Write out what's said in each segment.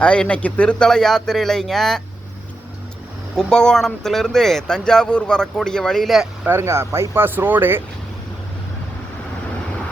அஹ், இன்னைக்கு திருத்தல யாத்திரையிலைங்க கும்பகோணத்துலேருந்து தஞ்சாவூர் வரக்கூடிய வழியில் பாருங்க பைபாஸ் ரோடு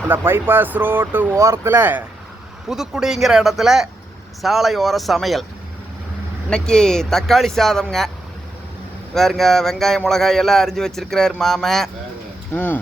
அந்த பைபாஸ் ரோட்டு ஓரத்தில் புதுக்குடிங்கிற இடத்துல சாலையோர சமையல். இன்னைக்கு தக்காளி சாதம்ங்க. வேறுங்க வெங்காயம் மிளகாய் எல்லாம் அரிஞ்சு வச்சிருக்கிறாரு மாமன் ம்.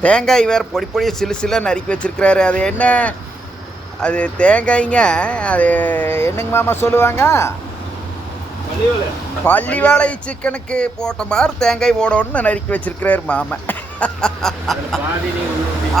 தேங்காய் வேறு பொடி பொடியை சிலு சில நறுக்கி வச்சிருக்கிறாரு. அது என்ன? அது தேங்காய்ங்க அது என்னங்க மாமா சொல்லுவாங்க? பள்ளி வேலை சிக்கனுக்கு போட்ட மாதிரி தேங்காய் போடணும்னு நறுக்கி வச்சிருக்கிறாரு மாமன்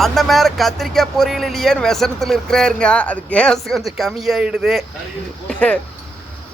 அண்ணன் மேலே கத்திரிக்காய் பொரியல் இல்லையேன்னு விசனத்தில் இருக்கிறாருங்க. அது கேஸ் கொஞ்சம் கம்மியாயிடுது.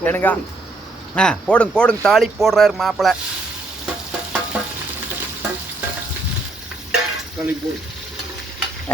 என்னங்க? ஆ போடுங்க போடுங்க தாளி போடுறாரு மாப்பிள்ளை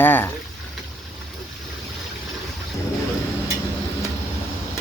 ஆ.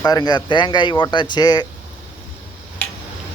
பாருங்க தேங்காய் ஓட்டாச்சு.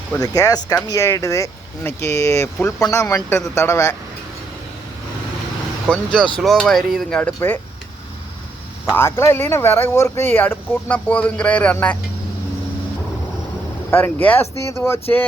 கொஞ்சம் கேஸ் கம்மியாகிடுது இன்னைக்கு புல் பண்ணால் வந்துட்டு இந்த தடவை. கொஞ்சம் ஸ்லோவாக எரியுதுங்க அடுப்பு. பார்க்கலாம் இல்லைன்னா விறகு ஊருக்கு அடுப்பு கூட்டினா போதுங்கிறாரு அண்ணன். பாருங்க கேஸ் தீர்ந்து போச்சு.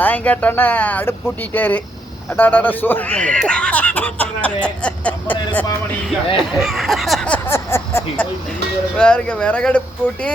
ராயங்காட்ட அண்ணன் அடுப்பு கூட்டிட்டாரு. அடாடாடா சோ பாருங்க விறகடுப்பு கூட்டி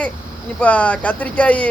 இப்போ கத்திரிக்காய்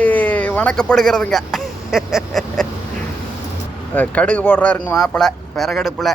வணக்கப்படுகிறதுங்க. கடுகு போடுறாருங்க மாப்பிள்ளை விறகடுப்பில்.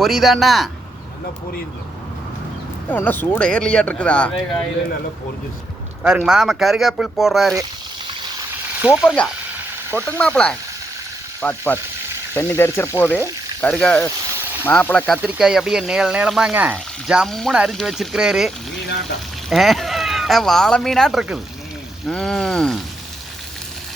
பொரியுதாண்ணா? இன்னும் சூடு ஏர்லியாட்டு இருக்குதா? பாருங்க மாமா கருகாப்பில் போடுறாரு. சூப்பருங்க. கொட்டுங்க மாப்பிள. பார்த்து பார்த்து தண்ணி தெரிச்சிட போகுது கருகா மாப்பிள கத்திரிக்காய் அப்படியே நீள நீளமாங்க. ஜம்முன்னு அரிஞ்சு வச்சிருக்கிறாரு. வாழை மீனாட்டு இருக்குது. ம்.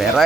வேற.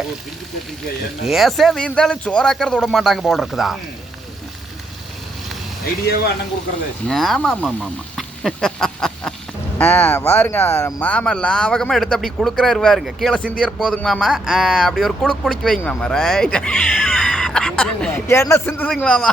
கேஸே வீந்தாலும் சோறாக்கிறது விட மாட்டாங்க போல் இருக்குதா? ஆமாம் ஆமாம் ஆமாம் ஆ பாருங்க மாமா லாவகமாக எடுத்து அப்படி குளுக்குறாரு பாருங்க. கீழே சிந்தியர் போதுங்க மாமா. அப்படி ஒரு குளு குளிக்க வைங்க மாமா. ரைட் என்ன சிந்துதுங்க மாமா?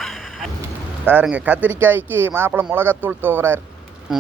பாருங்க கத்திரிக்காய்க்கு மாப்பிள்ளை மிளகாத்தூள் தூவுறாரு.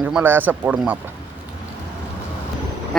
சும்மா லேசாக போடுங்க மாப்பிள்ளை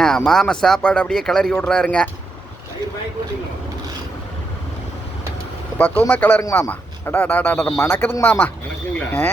ஆ மாமா சாப்பாடு அப்படியே கிளறி விட்றாருங்க. பக்குவமாக கிளறுங்க மாமா. அடா அடா அடா, அடா மணக்குதுங்க மாமா. ஆ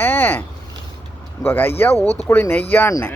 உங்கள் ஐயா ஊத்துக்குழி நெய்யான்னு.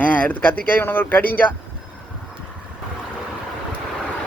ஆ எடுத்து கத்திரிக்காய் உனக்கு கடிங்க.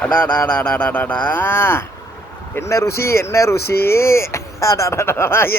அடாடாடாடாடாடா என்ன ருசி என்ன ருசி?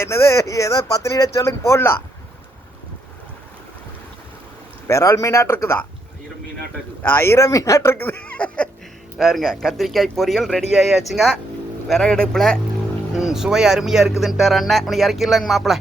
என்னது ஏதோ பத்து லிட்டர் சொல்லுங்க போடலாம் விரால் மீனாட்டு இருக்குதா ஆயிரம் மீனாட்டக்கு மீனாட்டு இருக்குது பாருங்க கத்திரிக்காய் பொரியல் ரெடி ஆயாச்சுங்க விறகடுப்பில் ம் சுவை அருமையாக இருக்குதுன்ட்டார் அண்ணன் உனக்கு இறக்கிடலாங்க மாப்பிள்ள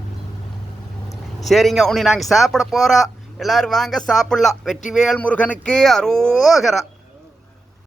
சரிங்க உனி நாங்கள் சாப்பிட போகிறோம் எல்லாரும் வாங்க சாப்பிட்லாம் வெற்றிவேல் முருகனுக்கு அரோகரம்